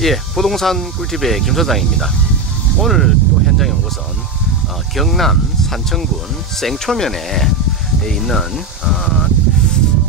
예, 부동산 꿀팁의 김 소장입니다. 오늘 또 현장에 온 곳은 어, 경남 산청군 생초면에 있는 어,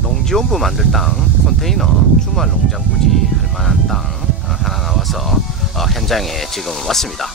농지원부 만들 땅 컨테이너 주말 농장 부지 할 만한 땅 어, 하나 나와서 어, 현장에 지금 왔습니다.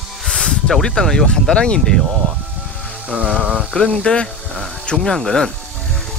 자, 우리 땅은 이 한다랑인데요. 어, 그런데 어, 중요한 거는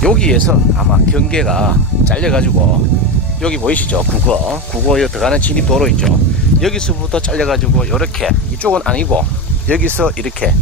여기에서 아마 경계가 잘려가지고 여기 보이시죠? 국어. 국어에 들어가는 진입도로 있죠. 여기서부터 잘려가지고 이렇게 이쪽은 아니고 여기서 이렇게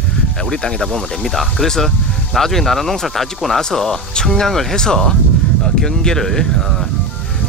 우리 땅이다 보면 됩니다. 그래서 나중에 나는 농사를 다 짓고 나서 청량을 해서 어, 경계를 어,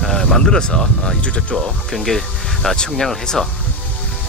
어, 만들어서 어, 이쪽 저쪽 경계 어, 청량을 해서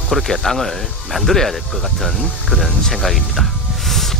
그렇게 땅을 만들어야 될 것 같은 그런 생각입니다.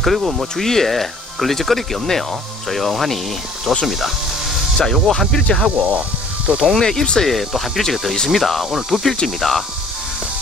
그리고 뭐 주위에 걸리적거릴 게 없네요. 조용하니 좋습니다. 자, 요거 한 필지 하고 또 동네 입서에 또 한 필지가 더 있습니다. 오늘 두 필지입니다.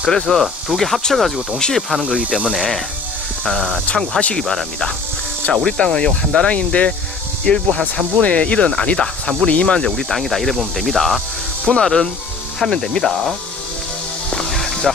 그래서 두 개 합쳐가지고 동시에 파는 거기 때문에 어, 참고하시기 바랍니다. 자, 우리 땅은 요 한다랑인데 일부 한 3분의 1은 아니다. 3분의 2만 이제 우리 땅이다. 이래 보면 됩니다. 분할은 하면 됩니다. 자,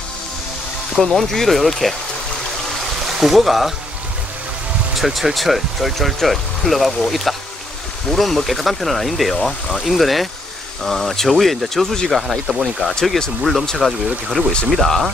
그 논주위로 이렇게 국어가 철철철 쩔쩔쩔 흘러가고 있다. 물은 뭐 깨끗한 편은 아닌데요. 어, 인근에 어, 저 위에 이제 저수지가 하나 있다 보니까 저기에서 물 넘쳐가지고 이렇게 흐르고 있습니다.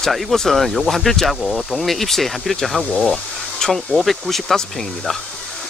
자, 이곳은 요거 한 필지하고 동네 입세 한 필지하고 총 595평입니다.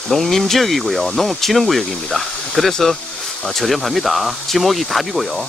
농림지역이고요. 농업진흥구역입니다. 그래서 어, 저렴합니다. 지목이 답이고요.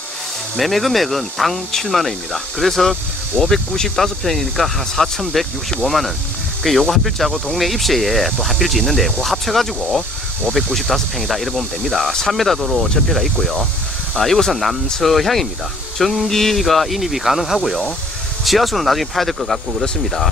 매매 금액은 당 7만원입니다. 그래서 595평이니까 한 4,165만원. 그 요거 한 필지하고 동네 입세에 또한 필지 있는데 그 합쳐가지고 595평이다 이래 보면 됩니다. 3m 도로 접해가 있고요. 아, 이곳은 남서향입니다. 전기가 인입이 가능하고요. 지하수는 나중에 파야 될 것 같고 그렇습니다.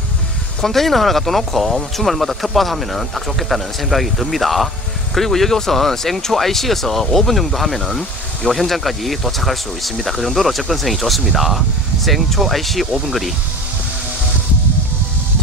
컨테이너 하나 갖다 놓고 주말마다 텃밭 하면은 딱 좋겠다는 생각이 듭니다. 그리고 여기 우선 생초 IC에서 5분 정도 하면은 이 현장까지 도착할 수 있습니다. 그 정도로 접근성이 좋습니다. 생초 IC 5분 거리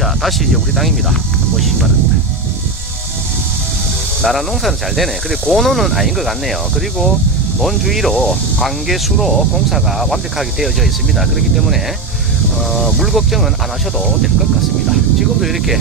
자 다시 이제 우리 땅입니다. 보시기 바랍니다. 나라 농사는 잘 되네. 근데 고노는 아닌 것 같네요. 그리고 논 주위로 관계수로 공사가 완벽하게 되어져 있습니다. 그렇기 때문에 어, 물 걱정은 안 하셔도 될 것 같습니다. 지금도 이렇게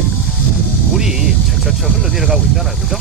물이 철철철 흘러 내려가고 있잖아요. 그죠?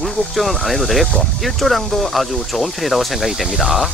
물 걱정은 안 해도 되겠고 일조량도 아주 좋은 편이라고 생각이 됩니다.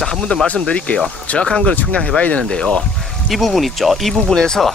자 한 번 더 말씀드릴게요. 정확한 걸 청량해 봐야 되는데요. 이 부분 있죠? 이 부분에서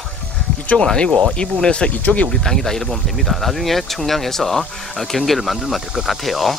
이쪽은 아니고 이 부분에서 이쪽이 우리 땅이다 이래 보면 됩니다. 나중에 청량해서 어, 경계를 만들면 될 것 같아요.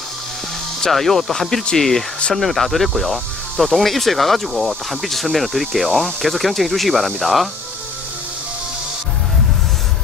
자 요 또 한 필지 설명을 다 드렸고요. 또 동네 입소에 가가지고 또 한 필지 설명을 드릴게요. 계속 경청해 주시기 바랍니다.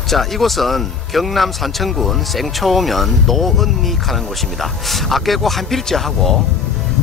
자 이곳은 경남 산천군 생초면 노은리 가는 곳입니다. 아깨고 한 필지하고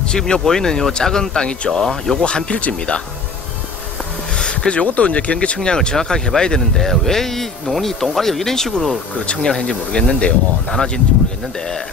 지금 요 보이는 요 작은 땅 있죠? 요거 한 필지입니다 그래서 이것도 이제 경계 청량을 정확하게 해봐야 되는데 왜 이 논이 똥가리가 이런 식으로 그 청량을 했는지 모르겠는데요. 나눠지는지 모르겠는데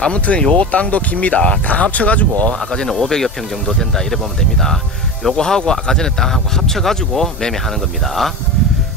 아무튼 요 땅도 깁니다. 다 합쳐가지고 아까 전에 500여 평 정도 된다 이래 보면 됩니다. 요거 하고 아까 전에 땅하고 합쳐가지고 매매하는 겁니다.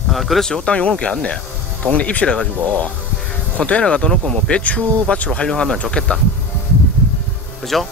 아, 그래서 요 땅 요거는 괜찮네. 동네 입실해가지고 컨테이너 갖다 놓고 뭐 배추 밭으로 활용하면 좋겠다. 그죠?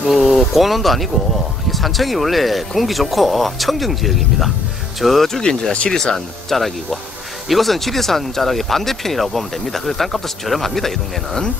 뭐 고농도 아니고 산청이 원래 공기 좋고 청정 지역입니다. 저쪽이 이제 지리산 자락이고 이것은 지리산 자락의 반대편이라고 보면 됩니다. 그래서 땅값도 저렴합니다. 이 동네는.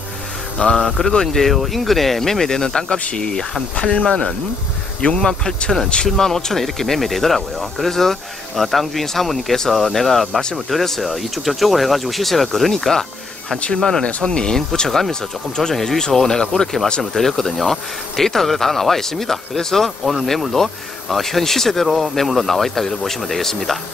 아, 그래도 이제 인근에 매매되는 땅값이 한 8만원, 6만 8천원, 7만 5천원 이렇게 매매되더라고요. 그래서 어, 땅 주인 사모님께서 내가 말씀을 드렸어요. 이쪽 저쪽으로 해가지고 시세가 그러니까 한 7만 원에 손님 붙여가면서 조금 조정해 주이소. 내가 그렇게 말씀을 드렸거든요. 데이터가 다 나와 있습니다. 그래서 오늘 매물도 어, 현 시세대로 매물로 나와 있다 이렇게 보시면 되겠습니다.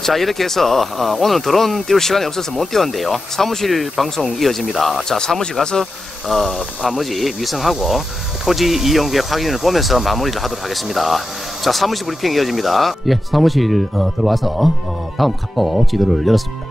자 이렇게 해서 어, 오늘 드론 띄울 시간이 없어서 못 띄웠는데요. 사무실 방송 이어집니다. 자 사무실 가서 어, 나머지 위성하고 토지 이용 계획 확인을 보면서 마무리를 하도록 하겠습니다. 자 사무실 브리핑 이어집니다. 예 사무실 어, 들어와서 어, 다음 카카오 지도를 열었습니다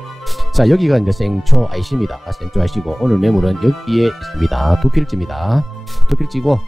자 여기가 이제 생초 IC입니다 생초 IC고 오늘 매물은 여기에 있습니다 두 필지입니다 두 필지고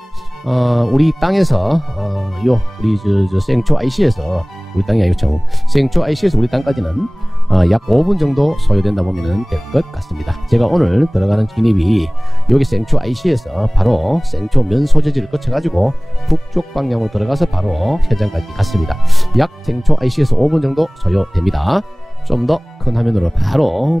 어 우리 땅에서 어 요 우리 저, 저 생초 IC에서 우리 땅이 아니고 생초 IC에서 우리 땅까지는 어, 약 5분 정도 소요된다 보면 될 것 같습니다. 제가 오늘 들어가는 진입이 여기 생초 IC에서 바로 생초 면 소재지를 거쳐가지고 북쪽 방향으로 들어가서 바로 현장까지 갔습니다. 약 생초 IC에서 5분 정도 소요됩니다. 좀 더 큰 화면으로 바로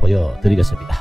보여드리겠습니다.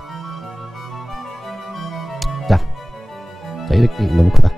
자, 자 이렇게 너무 크다.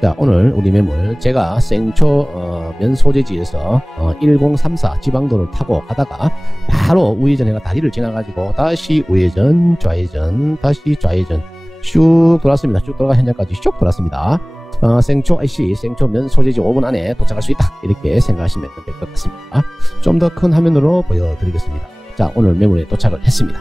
자 오늘 우리 매물 제가 생초 어, 면 소재지에서 어, 1034 지방도를 타고 가다가 바로 우회전 해가 다리를 지나가지고 다시 우회전 좌회전 다시 좌회전 쭉 돌았습니다. 쭉 돌아가 현장까지 쭉 돌았습니다. 어, 생초 IC 생초 면 소재지 5분 안에 도착할 수 있다 이렇게 생각하시면 될 것 같습니다. 좀 더 큰 화면으로 보여드리겠습니다. 자 오늘 매물에 도착을 했습니다.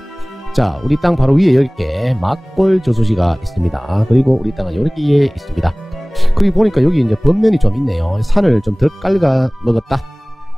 자 우리 땅 바로 위에 이렇게 막골 저수지가 있습니다. 그리고 우리 땅은 여기에 있습니다. 그리고 보니까 여기 이제 번면이 좀 있네요. 산을 좀 덜 깔가 먹었다.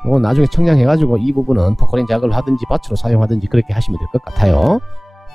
이건 나중에 청량해가지고 이 부분은 포커링 작업을 하든지 밭으로 사용하든지 그렇게 하시면 될 것 같아요.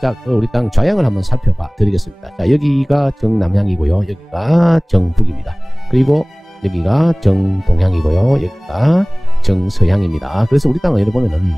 자, 그 우리 땅 좌향을 한번 살펴봐 드리겠습니다. 자, 여기가 정남향이고요. 여기가 정북입니다. 그리고 여기가 정동향이고요. 여기가 정서향입니다. 그래서 우리 땅을 예를 보면은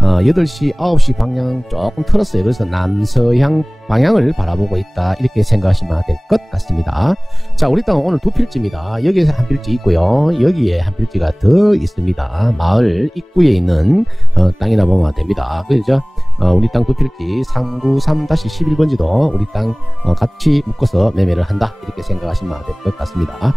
어, 8시, 9시 방향 조금 틀었어요. 그래서 남서향 방향을 바라보고 있다. 이렇게 생각하시면 될 것 같습니다. 자, 우리 땅은 오늘 두 필지입니다. 여기에 한 필지 있고요. 여기에 한 필지가 더 있습니다. 마을 입구에 있는 어, 땅이나 보면 됩니다. 그죠? 어, 우리 땅 두 필지 393-11번지도 우리 땅 어, 같이 묶어서 매매를 한다. 이렇게 생각하시면 될 것 같습니다.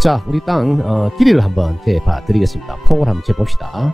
자, 우리 땅 어, 길이를 한번 재봐 드리겠습니다. 폭을 한번 재봅시다.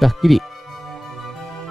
자, 길이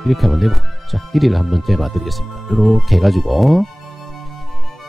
이렇게 하면 되고 자 길이를 한번 재봐 드리겠습니다. 이렇게 해가지고.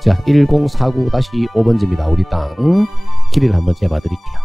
자 1049-5번지입니다 우리 땅. 길이를 한번 재봐 드릴게요.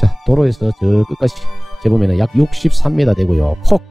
자 도로에서 저 끝까지 재보면 약 63m 되고요. 폭,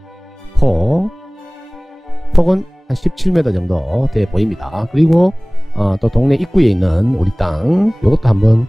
폭 폭은 한 17m 정도 돼 보입니다. 그리고 어, 또 동네 입구에 있는 우리 땅 이것도 한번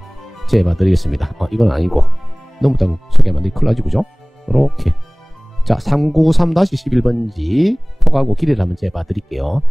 재봐 드리겠습니다. 어, 이건 아니고. 너무 땅 소개하면 큰일 나지 그죠? 이렇게 자, 393-11번지 폭하고 길이를 한번 재봐 드릴게요.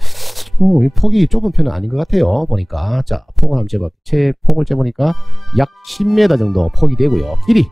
어, 이 폭이 좁은 편은 아닌 것 같아요. 보니까. 자, 폭을 한번 재봐. 제 폭을 재보니까 약 10m 정도 폭이 되고요. 길이.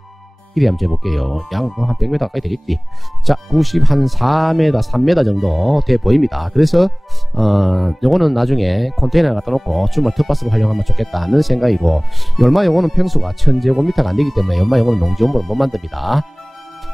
길이 한번 재볼게요. 양, 뭐한 100m 가까이 되겠지. 자, 90, 한 4m, 3m 정도 돼 보입니다. 그래서, 어, 요거는 나중에 컨테이너에 갖다 놓고 주말 텃밭으로 활용하면 좋겠다는 생각이고, 열마 요거는 평수가 1000제곱미터가 안 되기 때문에 열마 요거는 농지원부를 못 만듭니다.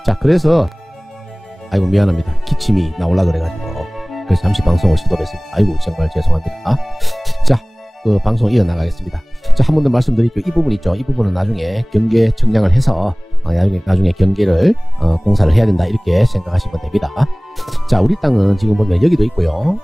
자, 그래서, 아이고 미안합니다. 기침이 나올라 그래가지고 그래서 잠시 방송을 시도했습니다. 아이고 정말 죄송합니다. 자, 그 방송 이어나가겠습니다. 자, 한 번 더 말씀드릴게요. 이 부분 있죠. 이 부분은 나중에 경계 청량을 해서 어, 나중에, 나중에 경계를 어, 공사를 해야 된다 이렇게 생각하시면 됩니다. 자, 우리 땅은 지금 보면 여기도 있고요.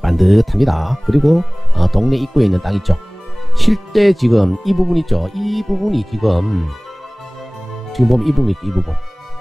반듯합니다. 그리고 어, 동네 입구에 있는 땅 있죠. 실제 지금 이 부분 있죠. 이 부분이 지금 지금 보면 이 부분 있죠. 이 부분.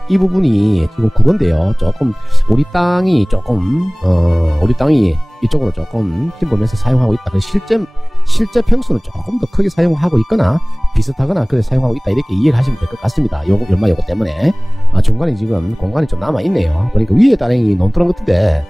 이 부분이 지금 국어인데요. 조금 우리 땅이 조금 어 우리 땅이 이쪽으로 조금 팀보면서 사용하고 있다. 그 실제 실제 평수는 조금 더 크게 사용하고 있거나 비슷하거나 그래 사용하고 있다 이렇게 이해를 하시면 될 것 같습니다. 요거 얼마 요거 때문에 아, 중간에 지금 공간이 좀 남아 있네요. 그러니까 위에 땅이 논두렁 같은데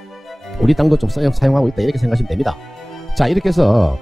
우리 땅도 좀 사용, 사용하고 있다 이렇게 생각하시면 됩니다. 자 이렇게 해서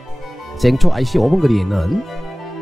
생초 IC 5번 거리에 있는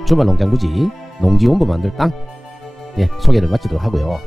주말 농장 부지 농지원부 만들 땅 예, 소개를 마치도록 하고요.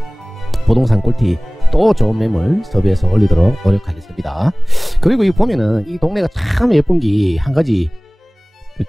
부동산 꿀팁 또 좋은 매물 섭외해서 올리도록 노력하겠습니다. 그리고 이 보면은 이 동네가 참 예쁜 게 한 가지 그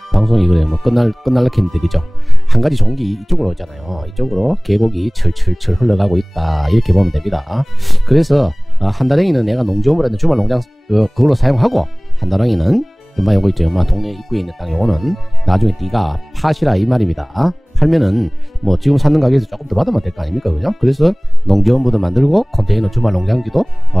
방송이 그래 뭐 끝날 끝날라 했는데 그죠? 한 가지 좋은 게 이쪽으로 오잖아요. 이쪽으로 계곡이 철철철 흘러가고 있다 이렇게 보면 됩니다. 그래서 아, 한다랭이는 내가 농지원부라든 주말 농장 그, 그걸로 사용하고 한 다랭이는 얼마 요거 있죠. 얼마 동네 입구에 있는 땅 요거는 나중에 네가 파시라 이 말입니다. 팔면은 뭐 지금 사는 가격에서 조금 더 받으면 될 거 아닙니까? 그죠? 그래서 농지원부도 만들고 컨테이너 주말 농장지도 어,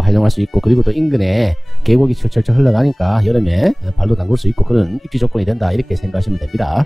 활용할 수 있고 그리고 또 인근에 계곡이 철철철 흘러가니까 여름에 발도 담글 수 있고 그런 입지 조건이 된다 이렇게 생각하시면 됩니다.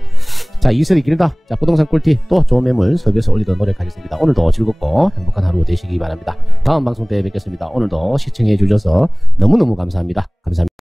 자 이슬이 길다. 자 부동산 꿀팁 또 좋은 매물 서비스 올리도록 노력하겠습니다. 오늘도 즐겁고 행복한 하루 되시기 바랍니다. 다음 방송 때 뵙겠습니다. 오늘도 시청해 주셔서 너무너무 감사합니다. 감사합니다